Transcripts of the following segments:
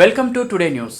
Welcome to today news.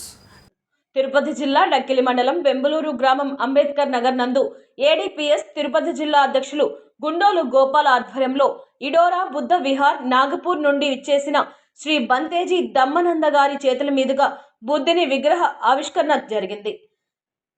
Tirupati జిల్లా డక్కిలి మండలం బెంబలూరు గ్రామం అంబేద్కర్ నగర్ నందు ఏడీపీఎస్ తిరుపతి జిల్లా అధ్యక్షులు గుండోలు గోపాల్ ఆధ్వర్యంలో ఇడోరా బుద్ధ విహార్ నాగపూర్ నుండి ఇచ్చేసిన శ్రీ బంతేజీ దమ్మనంద గారి చేతుల మీదుగా బుద్ధుని విగ్రహ ఆవిష్కరణ జరిగింది.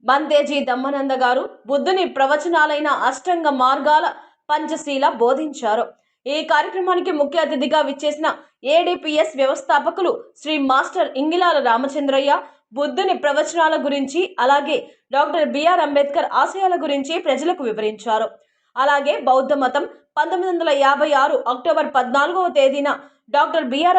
బంతేజీ దమ్మనంద గారు బుద్ధుని ప్రవచనాలైన అష్టంగ మార్గాల పంచశీల బోధించారు. ఈ కార్యక్రమానికి ముఖ్య అతిథిగా విచ్చేసిన ఏడిపిఎస్ వ్యవస్థాపకులు శ్రీ మాస్టర్ ఇంగిలాల రామచంద్రయ్య బుద్ధుని ప్రవచనాల గురించి అలాగే డాక్టర్ బిఆర్ అంబేద్కర్ ఆశయాల గురించి ప్రజలకు వివరించారు. అలాగే బౌద్ధ మతం పంతొమ్మిది వందల యాభై ఆరు అక్టోబర్ పద్నాలుగవ తేదీన డాక్టర్ బిఆర్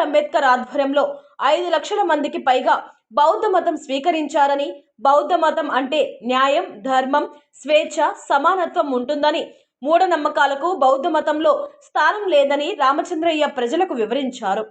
అంబేద్కర్ ఆధ్వర్యంలో ఐదు లక్షల మందికి పైగా బౌద్ధ మతం స్వీకరించారని బౌద్ధ మతం అంటే న్యాయం ధర్మం స్వేచ్ఛ సమానత్వం ఉంటుందని మూఢనమ్మకాలకు బౌద్ధ మతంలో స్థానం లేదని రామచంద్రయ్య ప్రజలకు వివరించారు.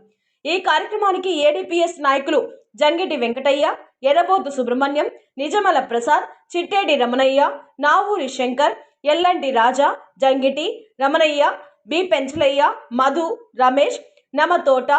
ఈ కార్యక్రమానికి ఏడీపీఎస్ నాయకులు జంగిటి వెంకటయ్య ఎర్రబోతు సుబ్రహ్మణ్యం నిజమల ప్రసాద్ చిట్టేడి రమణయ్య నావూరి శంకర్ ఎల్లంటి రాజా జంగిటి రమణయ్య బి. పెంచలయ్య మధు రమేష్ నమతోట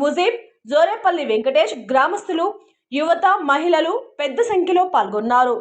ముజీబ్ జోరేపల్లి వెంకటేష్ గ్రామస్తులు యువత మహిళలు పెద్ద సంఖ్యలో పాల్గొన్నారు.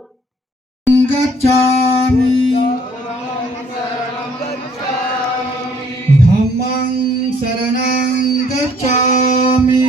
गच्छामि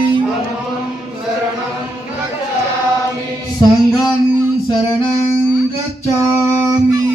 सङ्घं शरणं गच्छामि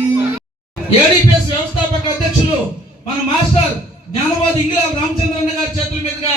ఏడీపీఎస్ వ్యవస్థాపక అధ్యక్షులు మన మాస్టర్ జ్ఞానవాది ఇంగిలాల రామచంద్రన్న గారి చేతుల మీదుగా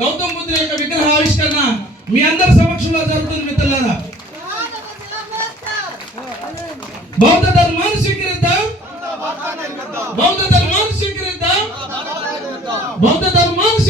గౌతమ్ బుద్ధుని యొక్క విగ్రహ ఆవిష్కరణ మీ అందరి సమక్షంలో జరుగుతుంది మిత్రులారా బౌద్ధ ధర్మాన్ని స్వీకరిద్దాం బౌద్ధ ధర్మాన్ని స్వీకరిద్దాం బౌద్ధ ధర్మాన్ని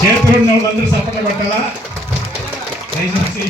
చేతులు ఉన్న వాళ్ళందరూ సపోర్ట్ పెట్టాలా దయచేసి.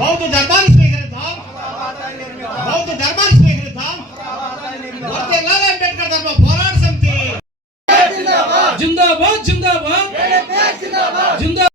బౌద్ధ ధర్మాన్ని స్వీకరిద్దాం. బౌద్ధ ధర్మాన్ని స్వీకరిద్దాం. వర్ధిల్లాలి అంబేద్కర్ ధర్మ పోరాట సమితి. జిందాబాద్ జిందాబాద్. జిందాబాద్.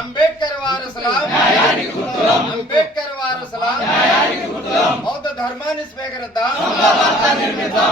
అంబేద్కర్ వారసులం వారసులం బౌద్ధ ధర్మాన్ని స్వీకరిద్దాం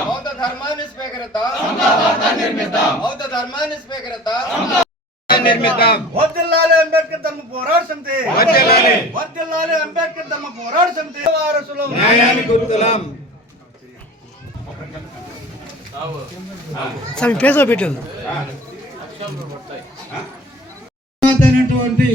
బౌద్ధ ధర్మాన్ని స్వీకరిద్దాం బౌద్ధ ధర్మాన్ని స్వీకరిద్దాం నిర్మిద్దాం అంబేద్కర్ ధర్మ పోరాట సమితి వర్ధిల్లాలి. వర్ధిల్లాలి అంబేద్కర్ ధర్మ పోరాట సమితి వారసులు న్యాయానికి గుర్తులం అయినటువంటి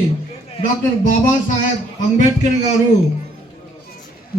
డాక్టర్ బాబాసాహెబ్ అంబేద్కర్ గారు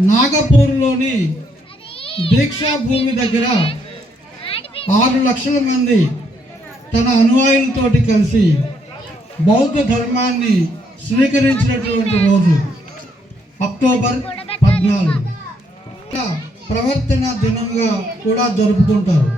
నాగపూర్లోని దీక్షా భూమి దగ్గర ఆరు లక్షల మంది తన అనుయాయులతోటి కలిసి బౌద్ధ ధర్మాన్ని స్వీకరించినటువంటి రోజు అక్టోబర్ పద్నాలుగు. ప్రవర్తన దినంగా కూడా జరుపుకుంటారు.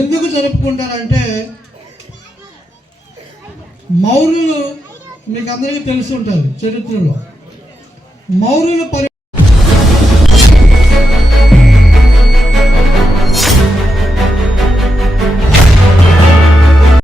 ఎందుకు జరుపుకుంటారంటే మౌర్యులు మీకు అందరికీ తెలిసి ఉంటారు చరిత్రలో. మౌర్యుల పరి